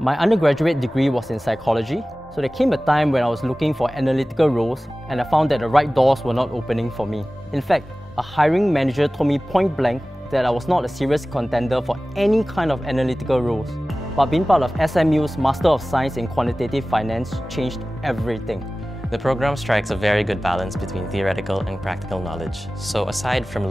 My undergraduate degree was in psychology, so there came a time when I was looking for analytical roles and I found that the right doors were not opening for me. In fact, a hiring manager told me point blank that I was not a serious contender for any kind of analytical roles. But being part of SMU's Master of Science in Quantitative Finance changed everything. The program strikes a very good balance between theoretical and practical knowledge. So aside from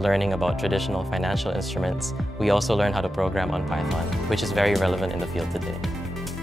learning about traditional financial instruments, we also learn how to program on Python, which is very relevant in the field today.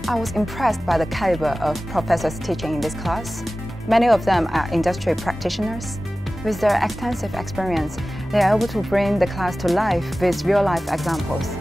I was impressed by the caliber of professors teaching in this class. Many of them are industry practitioners. With their extensive experience, they are able to bring the class to life with real-life examples.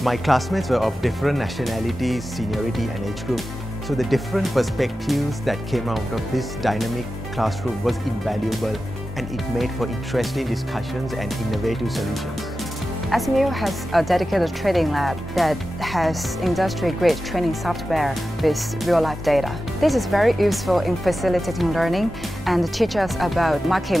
My classmates were of different nationalities, seniority and age group so the different perspectives that came out of this dynamic classroom was invaluable and it made for interesting discussions and innovative solutions. SMU has a dedicated trading lab that has industry-grade training software with real-life data. This is very useful in facilitating learning and teach us about market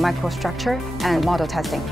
microstructure and model testing.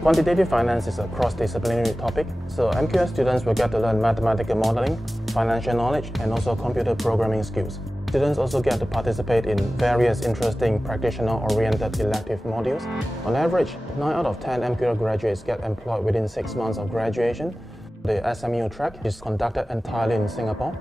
Quantitative finance is a cross-disciplinary topic, so MQF students will get to learn mathematical modeling, financial knowledge, and also computer programming skills. Students also get to participate in various interesting practitioner-oriented elective modules. On average, 9 out of 10 MQF graduates get employed within 6 months of graduation. The SMU track is conducted entirely in Singapore.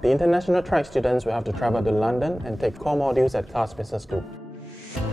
The international track students will have to travel to London and take core modules at Cass Business School.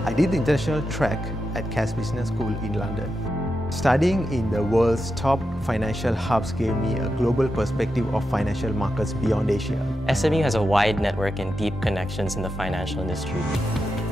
I did the international track at Cass Business School in London. Studying in the world's top financial hubs gave me a global perspective of financial markets beyond Asia. SMU has a wide network and deep connections in the financial industry.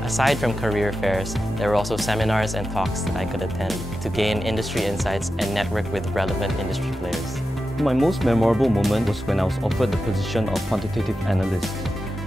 Aside from career fairs, there were also seminars and talks that I could attend to gain industry insights and network with relevant industry players. My most memorable moment was when I was offered the position of quantitative analyst.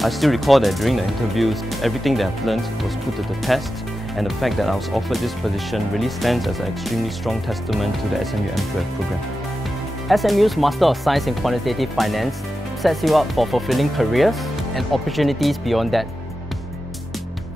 I still recall that during the interviews, everything that I've learned was put to the test and the fact that I was offered this position really stands as an extremely strong testament to the SMU MQF program. SMU's Master of Science in Quantitative Finance sets you up for fulfilling careers and opportunities beyond that.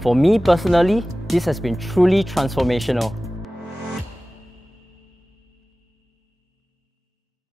For me personally, this has been truly transformational